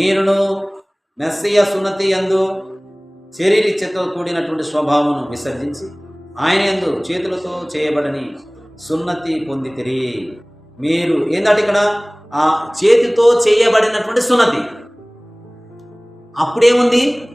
మీరును మెస్సయ్య సున్నతి యందు శరీరిచ్చతో కూడినటువంటి స్వభావమును విసర్జించి ఆయన ఎందు చేతులతో చేయబడని సున్నతి పొందితిరి. మీరు ఏంటంటే ఇక్కడ? ఆ చేతితో చేయబడినటువంటి సున్నతి. అప్పుడేముంది?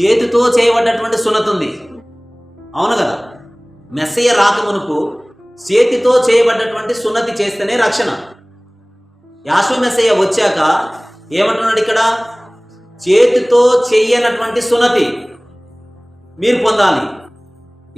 చేతితో చేయబడినటువంటి సున్నతి ఉంది అవును కదా? మెస్సయ్య రాకమునుకు చేతితో చేయబడినటువంటి సున్నతి చేస్తేనే రక్షణ. యాశ్వ మెస్సయ్య వచ్చాక ఏమంటున్నాడు ఇక్కడ? చేతితో చెయ్యనటువంటి సున్నతి మీరు పొందాలి.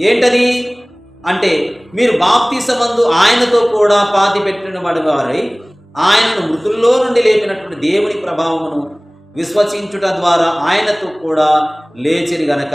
ఏంటది? అంటే మీరు బాప్తిసమందు ఆయనతో కూడా పాతి పెట్టిన వారై ఆయనను మృతుల్లో నుండి లేపినటువంటి దేవుని ప్రభావమును విశ్వసించుట ద్వారా ఆయనతో కూడా లేచిరి గనక.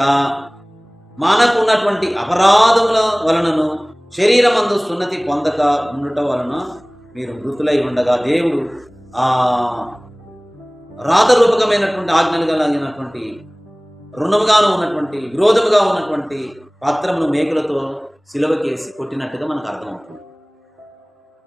మనకు ఉన్నటువంటి అపరాధముల వలనను శరీరమందు సున్నతి పొందక ఉండటం వలన మీరు మృతులై ఉండగా దేవుడు ఆ రాతరూపకమైనటువంటి ఆజ్ఞలు కలిగినటువంటి రుణముగాను ఉన్నటువంటి విరోధముగా ఉన్నటువంటి పాత్రమును మేకులతో సిలవకేసి కొట్టినట్టుగా మనకు అర్థమవుతుంది.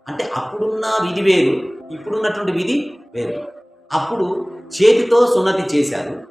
అంటే అప్పుడున్న విధి వేరు ఇప్పుడున్నటువంటి విధి వేరు. అప్పుడు చేతితో సున్నతి చేశారు.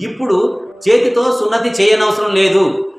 ఇప్పుడు చేతితో సున్నతి చేయనవసరం లేదు.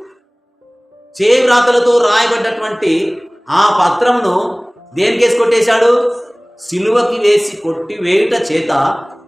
చేవ్రాతలతో రాయబడ్డటువంటి ఆ పత్రమును దేనికేసి కొట్టేశాడు? సిలువకి వేసి కొట్టి వేయుట చేత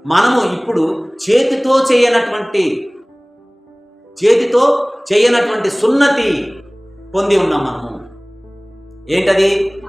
మనము ఇప్పుడు చేతితో చేయనటువంటి చేతితో చేయనటువంటి సున్నతి పొంది ఉన్నాం మనము. ఏంటది?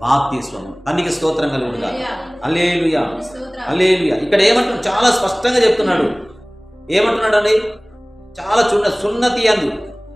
బాప్తిస్వము. తనికి స్తోత్రం కలుగుగా అల్లేలుయా అల్లేలుయా ఇక్కడ ఏమంటున్నాడు? చాలా స్పష్టంగా చెప్తున్నాడు. ఏమంటున్నాడు అండి? చాలా చూడ సున్నతి అందు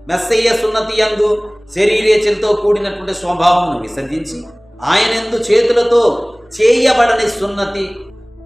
మెస్సయ్య సున్నతి అందు శరీరేచలతో కూడినటువంటి స్వభావమును విసర్జించి ఆయనందు చేతులతో చేయబడని సున్నతి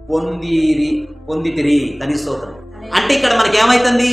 పొందిరి పొందితిరి తని స్తోత్రం. అంటే ఇక్కడ మనకి ఏమైతుంది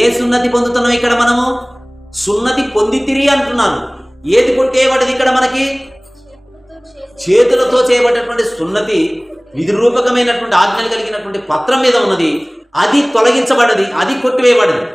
ఏ సున్నతి పొందుతున్నాం ఇక్కడ మనము? సున్నతి పొందితిరి అంటున్నాను ఏది కొట్టేయబడది ఇక్కడ మనకి? చేతులతో చేయబడినటువంటి సున్నతి విధి రూపకమైనటువంటి ఆజ్ఞలు కలిగినటువంటి పత్రం మీద ఉన్నది. అది తొలగించబడది అది కొట్టివేయబడది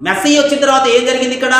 మెసేజ్ వచ్చిన తర్వాత ఏం జరిగింది ఇక్కడ?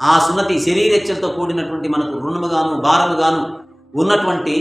ఆ సున్నతి శరీరెచ్చలతో కూడినటువంటి మనకు రుణముగాను భారముగాను ఉన్నటువంటి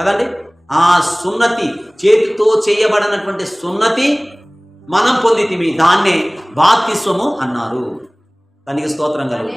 కదండి? ఆ సున్నతి చేతితో చేయబడినటువంటి సున్నతి మనం పొందితిమి దాన్నే బాప్తిస్వము అన్నారు. దానికి స్తోత్రం కలుగు.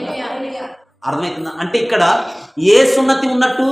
అర్థమవుతుందా అంటే ఇక్కడ ఏ సున్నతి ఉన్నట్టు?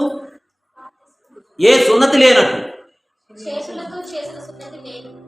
ఏ సున్నతి లేనట్టు?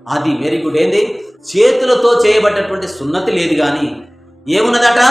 అది వెరీ గుడ్. ఏంది? చేతులతో చేయబడ్డటువంటి సున్నతి లేదు కానీ ఏమున్నదట?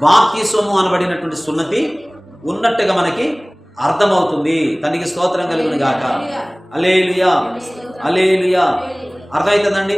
బాప్తిస్వము అనబడినటువంటి సున్నతి ఉన్నట్టుగా మనకి అర్థమవుతుంది. తనకి స్తోత్రం కలుగును గాక. అలేలుయా అలేలుయా అర్థమవుతుందండి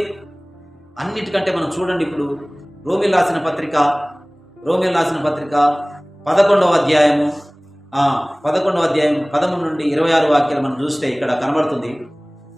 అన్నిటికంటే మనం చూడండి ఇప్పుడు. రోమిల్ రాసిన పత్రిక రోమిల్ రాసిన పత్రిక పదకొండవ అధ్యాయము పదకొండవ అధ్యాయం పదమూడు నుండి ఇరవై ఆరు వాక్యాలు మనం చూస్తే ఇక్కడ కనబడుతుంది.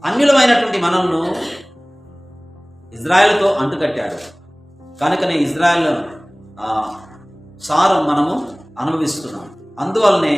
అన్యులమైనటువంటి మనల్ని ఇజ్రాయెల్తో అంటుకట్టాడు. కనుకనే ఇజ్రాయెల్ సారం మనము అనుభవిస్తున్నాం. అందువల్లనే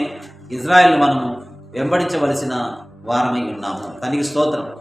ఇజ్రాయెల్ మనము వెంబడించవలసిన వారమై ఉన్నాము. తనకి స్తోత్రం.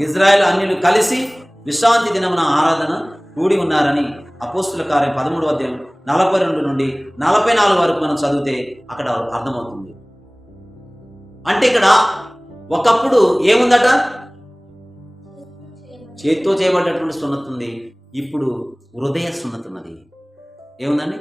ఇజ్రాయెల్ అన్యులు కలిసి విశ్రాంతి దినమున ఆరాధన కూడి ఉన్నారని అపోస్తుల కార్యం పదమూడు అధ్యాయం నలభై రెండు నుండి నలభై నాలుగు వరకు మనం చదివితే అక్కడ అర్థమవుతుంది. అంటే ఇక్కడ ఒకప్పుడు ఏముందట? చేతితో చేయబడ్డటువంటి సున్నతి ఉంది. ఇప్పుడు హృదయ సున్నతి ఉన్నది. ఏముందండి?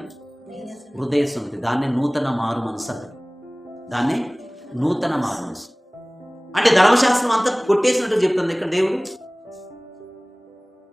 హృదయ సున్నతి దాన్నే నూతన మారు మనసు దాన్నే నూతన మార్గం. అంటే ధర్మశాస్త్రం అంతా కొట్టేసినట్టు చెప్తుంది ఇక్కడ దేవుడు.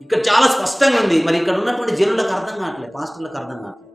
ఇక్కడ చాలా స్పష్టంగా ఉంది. మరి ఇక్కడ ఉన్నటువంటి జనులకు అర్థం కావట్లేదు పాస్టర్లకు అర్థం కావట్లేదు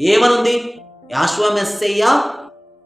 ఏమనుంది? యాశ్వమెస్సయ్య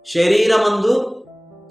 శరీరమందు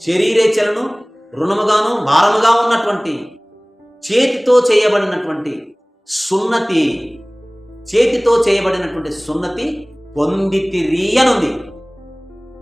శరీరేచ్చలను రుణముగాను భారముగా ఉన్నటువంటి చేతితో చేయబడినటువంటి సున్నతి చేతితో చేయబడినటువంటి సున్నతి పొందితిరి అని ఉంది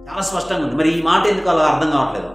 చాలా స్పష్టంగా ఉంది. మరి ఈ మాట ఎందుకు అలా అర్థం కావట్లేదు?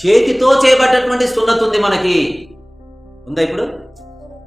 చేతితో చేయబడ్డటువంటి సున్నత్ ఉంది మనకి. ఉందా ఇప్పుడు?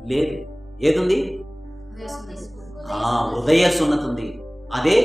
లేదు. ఏదుంది? ఆ హృదయ సున్నత్ ఉంది. అదే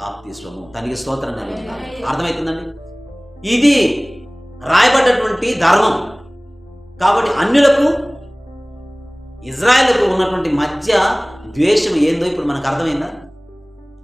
ఆప్తిస్వము తనకి స్తోత్రం కలిగింది అర్థమవుతుందండి ఇది రాయబడ్డటువంటి ధర్మం. కాబట్టి అన్యులకు ఇజ్రాయెల్కు ఉన్నటువంటి మధ్య ద్వేషం ఏందో ఇప్పుడు మనకు అర్థమైందా?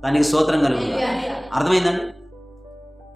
దానికి స్తోత్రం కలిగిందా అర్థమైందండి?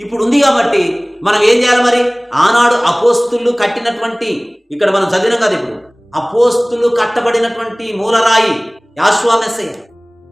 ఇప్పుడు ఉంది కాబట్టి మనం ఏం చేయాలి మరి? ఆనాడు అపోస్తులు కట్టినటువంటి ఇక్కడ మనం చదివినాం కదా ఇప్పుడు అపోస్తులు కట్టబడినటువంటి మూలరాయి యాశ్వామెస్సయ్య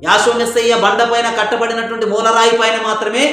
యాశ్వమెస్సయ్య బండ పైన కట్టబడినటువంటి మూలరాయి పైన మాత్రమే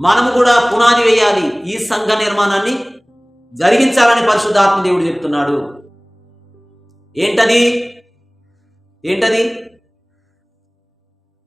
మనము కూడా పునాది వేయాలి ఈ సంఘ నిర్మాణాన్ని. జరిగించాలని పరిశుద్ధాత్మ దేవుడు చెప్తున్నాడు. ఏంటది? ఏంటది?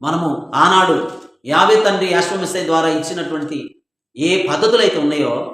మనము ఆనాడు యాభై తండ్రి యాశ్వమిస్సై ద్వారా ఇచ్చినటువంటి ఏ పద్ధతులు అయితే ఉన్నాయో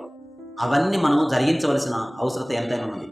అవన్నీ మనము జరిగించవలసిన అవసరత ఎంతైనా ఉన్నది.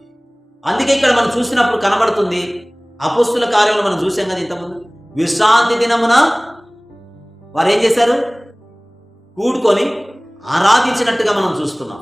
అందుకే ఇక్కడ మనం చూసినప్పుడు కనబడుతుంది అపోస్తుల కార్యంలో మనం చూసాం కదా ఇంతకుముందు? విశ్రాంతి దినమున వారు ఏం చేశారు? కూడుకొని ఆరాధించినట్టుగా మనం చూస్తున్నాం.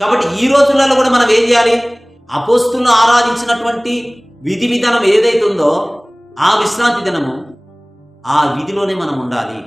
కాబట్టి ఈ రోజులలో కూడా మనం ఏం చేయాలి? అపోస్తులను ఆరాధించినటువంటి విధి విధానం ఏదైతుందో ఉందో ఆ విశ్రాంతి దినము ఆ విధిలోనే మనం ఉండాలి.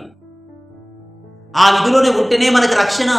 ఆ విధిలోనే ఉంటేనే మనకి రక్షణ.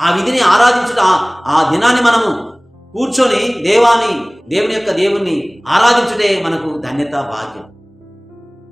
ఆ విధిని ఆరాధించుట ఆ- దినాన్ని మనము కూర్చొని దేవాన్ని దేవుని యొక్క దేవుణ్ణి ఆరాధించుటే మనకు ధన్యత భాగ్యం.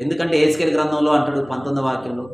ఎందుకంటే ఏసుకేల్ గ్రంథంలో అంటాడు పంతొమ్మిది వాక్యంలో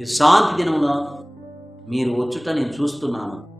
ఈ శాంతి దినములో మీరు వచ్చుట నేను చూస్తున్నాను.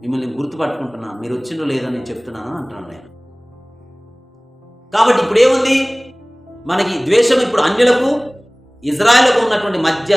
మిమ్మల్ని గుర్తుపట్టుకుంటున్నాను. మీరు వచ్చిందో లేదో నేను చెప్తున్నాను అంటున్నాను నేను కాబట్టి ఇప్పుడు ఏముంది మనకి ద్వేషం ఇప్పుడు అన్యులకు ఇజ్రాయెల్కు ఉన్నటువంటి మధ్య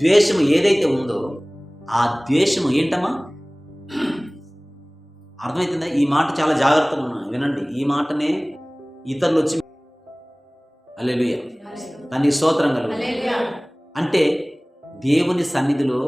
ద్వేషం ఏదైతే ఉందో ఆ ద్వేషము ఏంటమ్మా? అర్థమవుతుందా ఈ మాట చాలా జాగ్రత్తగా ఉన్నా వినండి. ఈ మాటనే ఇతరులు వచ్చి అల్లెలుయ తన్ని స్తోత్రం కలుగు. అంటే దేవుని సన్నిధిలో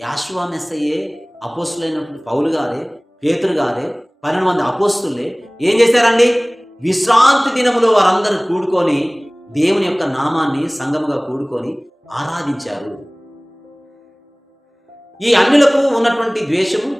యాశ్వా మెస్సయ్యే అపోస్తులైనటువంటి పౌలు గారే పేతురు గారే పన్నెండు మంది అపోస్తులే ఏం చేశారండి? విశ్రాంతి దినములో వారందరూ కూడుకొని దేవుని యొక్క నామాన్ని సంగముగా కూడుకొని ఆరాధించారు. ఈ అన్యులకు ఉన్నటువంటి ద్వేషము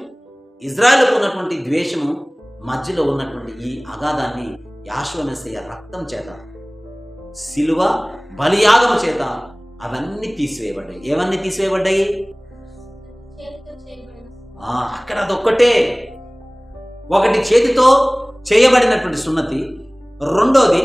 ఇజ్రాయెల్కు ఉన్నటువంటి ద్వేషము మధ్యలో ఉన్నటువంటి ఈ అగాధాన్ని యాశ్వమెస్సయ్య రక్తం చేత శిలువ బలియాగము చేత అవన్నీ తీసివేయబడ్డాయి. ఏవన్నీ తీసివేయబడ్డాయి? అక్కడ అదొక్కటే. ఒకటి చేతితో చేయబడినటువంటి సున్నతి. రెండోది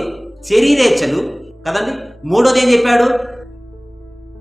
శరీరేచ్ఛలు. కదండి? మూడోది ఏం చెప్పాడు?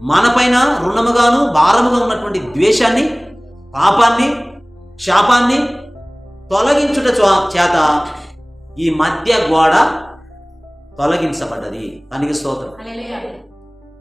మనపైన రుణముగాను భారముగా ఉన్నటువంటి ద్వేషాన్ని పాపాన్ని శాపాన్ని తొలగించుట చా- చేత ఈ మధ్య గోడ తొలగించబడ్డది. దానికి స్తోత్రం.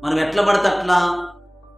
మనం ఎట్లా పడితే అట్లా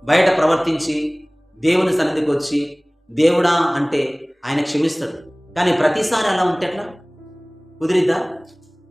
బయట ప్రవర్తించి దేవుని సన్నిధికి వచ్చి దేవుడా అంటే ఆయన క్షమిస్తాడు. కానీ ప్రతిసారి అలా ఉంటే ఎట్లా? కుదిరిద్దా?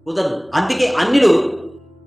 కుదరదు. అందుకే అన్నిలు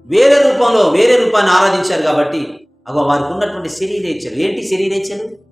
వేరే రూపంలో వేరే రూపాన్ని ఆరాధించారు కాబట్టి అగో వారికి ఉన్నటువంటి శరీరేచ్ఛలు ఏంటి శరీరేచ్ఛలు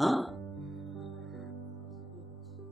ఆ?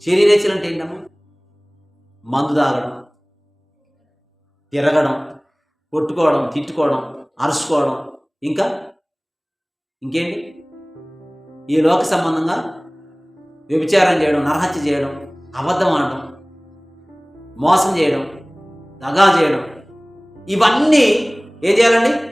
శరీరేచ్ఛలు అంటే ఏంటమ్మా? మందు తాగడం తిరగడం కొట్టుకోవడం తిట్టుకోవడం అరుచుకోవడం. ఇంకా? ఇంకేంటి? ఈ లోక సంబంధంగా వ్యభిచారం చేయడం నరహత్య చేయడం అబద్ధం ఆడడం. మోసం చేయడం దగా చేయడం ఇవన్నీ ఏం చేయాలండి?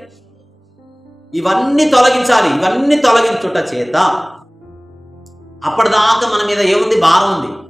ఇవన్నీ తొలగించాలి. ఇవన్నీ తొలగించుట చేత అప్పటిదాకా మన మీద ఏముంది? భారం ఉంది.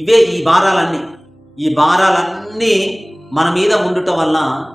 ఇవే ఈ భారాలన్నీ. ఈ భారాలన్నీ మన మీద ఉండటం వల్ల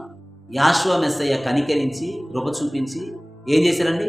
యాశ్వ మెస్సయ్య కనికరించి కృప చూపించి ఏం చేశారండి?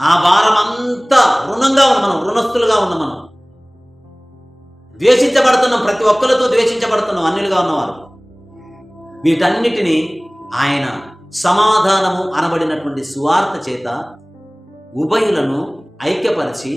ఆ భారం అంతా రుణంగా ఉన్న మనం రుణస్తులుగా ఉన్న మనం ద్వేషించబడుతున్నాం ప్రతి ఒక్కరితో ద్వేషించబడుతున్నాం అన్యులుగా ఉన్నవారు. వీటన్నిటిని ఆయన సమాధానము అనబడినటువంటి సువార్త చేత ఉభయులను ఐక్యపరిచి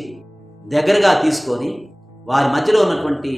దగ్గరగా తీసుకొని వారి మధ్యలో ఉన్నటువంటి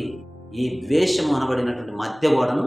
ఈ ద్వేషము అనబడినటువంటి మధ్య గోడను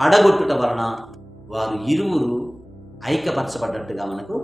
పడగొట్టుట వలన వారు ఇరువురు ఐక్యపరచబడ్డట్టుగా మనకు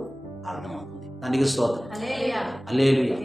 అర్థమవుతుంది. దానికి స్తోత్రం. అల్లేలుయా